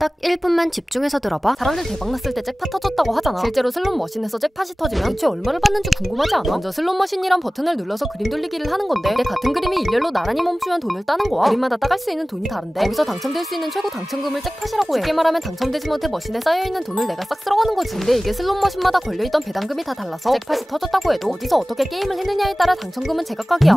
딱 1분만 집중해서 들어봐. 사람들 대박 났을 때 잭팟 터졌다고 하잖아. 실제로 슬롯 머신에서 잭팟이 터지면 대체 얼마를 받는지 궁금하지 않아? 먼저 슬롯 머신이란 버튼을 눌러서 그림 돌리기를 하는 건데 내 같은 그림이 일렬로 나란히 멈추면 돈을 따는 거야. 그림마다 따갈 수 있는 돈이 다른데 거기서 당첨될 수 있는 최고 당첨금을 잭팟이라고 해. 쉽게 말하면 당첨되지 못해 머신에 쌓여 있는 돈을 내가 싹 쓸어가는 거지. 근데 이게 슬롯 머신마다 걸려있던 배당금이 다 달라서 잭팟이 터졌다고 해도 어디서 어떻게 게임을 했느냐에 따라 당첨금은 제각각이야.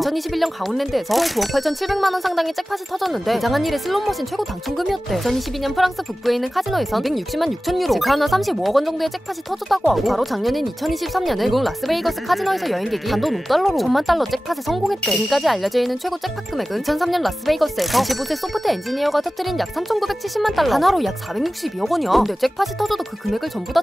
2021년 강원랜드에서 총 9억 8,700만 원 상당의 잭팟이 터졌는데 이장한 일에 슬롯 머신 최고 당첨금이었대. 2022년 프랑스 북부에 있는 카지노에선 260만 6천 유로, 즉 하나 35억 원 정도의 잭팟이 터졌다고 하고 바로 작년인 2023년은 미국 라스베이거스 카지노에서 여행객이 단돈 5달러로 천만 달러 잭팟에 성공했대. 지금까지 알려져 있는 최고 잭팟 금액은 2003년 라스베이거스에서 25세 소프트 엔지니어가 터뜨린 약 3,970만 달러, 하나로 약 462억 원이야. 근데 잭팟이 터져도 그 금액을 전부 다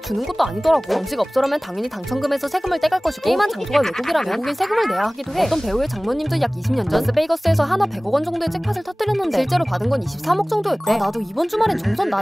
주는 것도 아니더라고. 정식 업소라면 당연히 당첨금에서 세금을 떼갈 것이고 게임한 장소가 외국이라면 외국인 세금을 내야 하기도 해. 어떤 배우의 장모님도 약 20년 전 라스베이거스에서 하나 100억 원 정도의 잭팟을 터뜨렸는데 실제로 받은 건 23억 정도였대. 아, 나도 이번 주말엔 정선 나